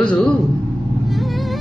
రోజు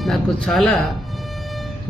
నాకు చాలా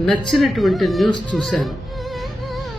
నచ్చినటువంటి న్యూస్ చూశాను.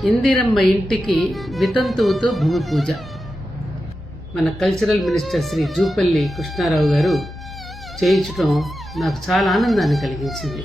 ఇందిరమ్మ ఇంటికి వితంతువుతో భూమి పూజ మన కల్చరల్ మినిస్టర్ శ్రీ జూపల్లి కృష్ణారావు గారు చేయించడం నాకు చాలా ఆనందాన్ని కలిగించింది.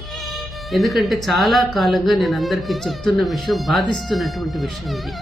ఎందుకంటే చాలా కాలంగా నేను అందరికీ చెప్తున్న విషయం బాధిస్తున్నటువంటి విషయం ఇది.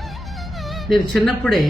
నేను చిన్నప్పుడే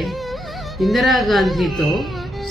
ఇందిరాగాంధీతో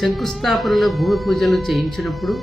శంకుస్థాపనలో భూమి పూజలు చేయించినప్పుడు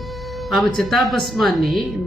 ఆమె చితాభస్మాన్ని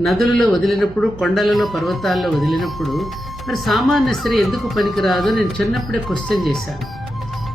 నదులలో వదిలినప్పుడు కొండలలో పర్వతాల్లో వదిలినప్పుడు మరి సామాన్య స్త్రీ ఎందుకు పనికిరాదో నేను చిన్నప్పుడే క్వశ్చన్ చేశాను.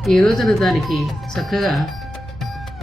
ఈ రోజున దానికి చక్కగా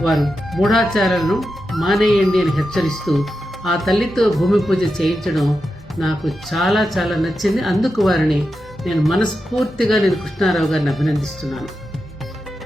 వారు మూఢాచారాలను మానేయండి అని హెచ్చరిస్తూ ఆ తల్లితో భూమి పూజ చేయించడం నాకు చాలా చాలా నచ్చింది. అందుకు వారిని నేను మనస్ఫూర్తిగా నేను కృష్ణారావు గారిని అభినందిస్తున్నాను.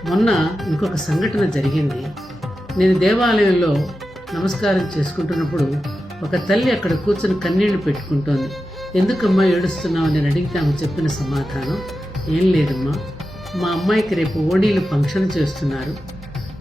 మొన్న ఇంకొక సంఘటన జరిగింది. నేను దేవాలయంలో నమస్కారం చేసుకుంటున్నప్పుడు ఒక తల్లి అక్కడ కూర్చుని కన్నీళ్ళు పెట్టుకుంటోంది. ఎందుకమ్మా ఏడుస్తున్నావు? నేను అడిగితే ఆమె చెప్పిన సమాధానం ఏం లేదమ్మా. మా అమ్మాయికి రేపు ఓణీలు ఫంక్షన్ చేస్తున్నారు.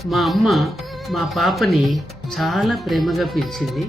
మా అమ్మ మా పాపని చాలా ప్రేమగా పిలిచింది.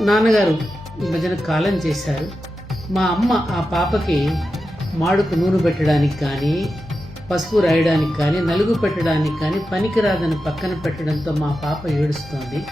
నాన్నగారు ఈ మధ్యన కాలం చేశారు. మా అమ్మ ఆ పాపకి మాడుకు నూనె పెట్టడానికి కానీ పసుపు రాయడానికి కానీ నలుగు పెట్టడానికి కానీ పనికిరాదని పక్కన పెట్టడంతో మా పాప ఏడుస్తోంది.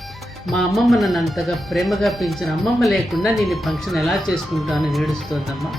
మా అమ్మమ్మ నన్ను అంతగా ప్రేమగా పెంచిన అమ్మమ్మ లేకుండా నేను ఫంక్షన్ ఎలా చేసుకుంటానని ఏడుస్తోందమ్మా.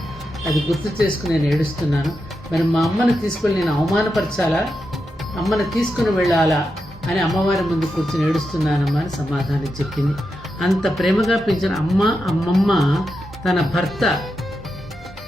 అది గుర్తు చేసుకుని నేను ఏడుస్తున్నాను. మరి మా అమ్మను తీసుకొని నేను అవమానపరచాలా? అమ్మను తీసుకుని వెళ్ళాలా? అని అమ్మవారి ముందు కూర్చుని ఏడుస్తున్నానమ్మా అని సమాధానం చెప్పింది. అంత ప్రేమగా పెంచిన అమ్మ అమ్మమ్మ తన భర్త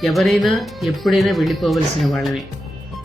ఎవరైనా ఎప్పుడైనా వెళ్ళిపోవలసిన వాళ్ళమే.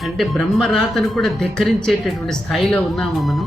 అంటే బ్రహ్మరాతను కూడా ధిక్కరించేటటువంటి స్థాయిలో ఉన్నామా మనం?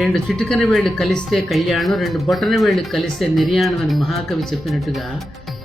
రెండు చిటికన వేళ్ళు కలిస్తే కళ్యాణం రెండు బొటన వేళ్ళు కలిస్తే నిర్యాణం అని మహాకవి చెప్పినట్టుగా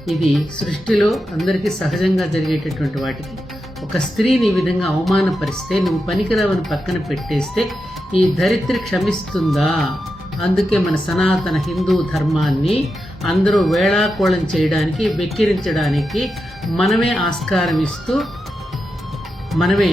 ఇది సృష్టిలో అందరికీ సహజంగా జరిగేటటువంటి వాటికి. ఒక స్త్రీని ఈ విధంగా అవమానపరిస్తే నువ్వు పనికిరావని పక్కన పెట్టేస్తే ఈ ధరిత్రి క్షమిస్తుందా? అందుకే మన సనాతన హిందూ ధర్మాన్ని అందరూ వేళాకోళం చేయడానికి వెక్కిరించడానికి మనమే ఆస్కారం ఇస్తూ మనమే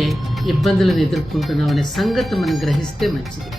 ఇబ్బందులను ఎదుర్కొంటున్నాం అనే సంగతి మనం గ్రహిస్తే మంచిది.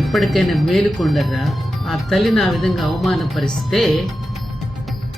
ఇప్పటికైనా మేలుకొండరా ఆ తల్లిని ఆ విధంగా అవమానపరిస్తే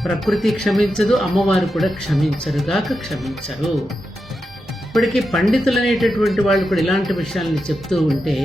ప్రకృతి క్షమించదు అమ్మవారు కూడా క్షమించరుగాక క్షమించరు. ఇప్పటికీ పండితులు అనేటటువంటి వాళ్ళు కూడా ఇలాంటి విషయాలను చెప్తూ ఉంటే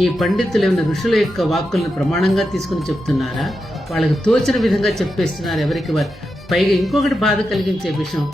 ఈ పండితులు ఏమైనా ఋషుల యొక్క వాక్కులను ప్రమాణంగా తీసుకుని చెప్తున్నారా? వాళ్ళకు తోచిన విధంగా చెప్పేస్తున్నారు ఎవరికి వారు. పైగా ఇంకొకటి బాధ కలిగించే విషయం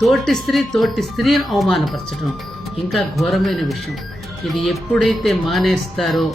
తోటి స్త్రీ తోటి స్త్రీని అవమానపరచడం ఇంకా ఘోరమైన విషయం. ఇది ఎప్పుడైతే మానేస్తారో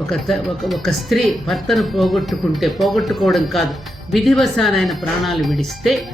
ఒక త- ఒక ఒక స్త్రీ భర్తను పోగొట్టుకుంటే పోగొట్టుకోవడం కాదు విధివశాన ఆయన ప్రాణాలు విడిస్తే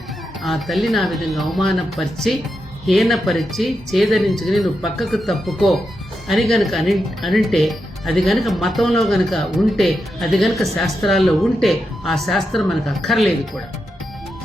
ఆ తల్లిని ఆ విధంగా అవమానపరిచి హీనపరిచి చేదరించుకుని నువ్వు పక్కకు తప్పుకో అని గనుక అని అనింటే అది గనక మతంలో గనక ఉంటే అది గనక శాస్త్రాల్లో ఉంటే ఆ శాస్త్రం మనకు అక్కర్లేదు కూడా.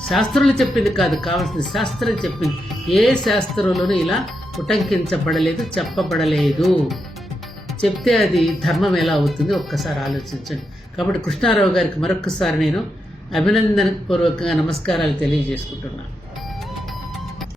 శాస్త్రులు చెప్పింది కాదు కావాల్సిన శాస్త్రం చెప్పింది. ఏ శాస్త్రంలోనూ ఇలా ఉటంకించబడలేదు చెప్పబడలేదు. చెప్తే అది ధర్మం ఎలా అవుతుంది? ఒక్కసారి ఆలోచించండి. కాబట్టి కృష్ణారావు గారికి మరొక్కసారి నేను అభినందన పూర్వకంగా నమస్కారాలు తెలియజేసుకుంటున్నాను.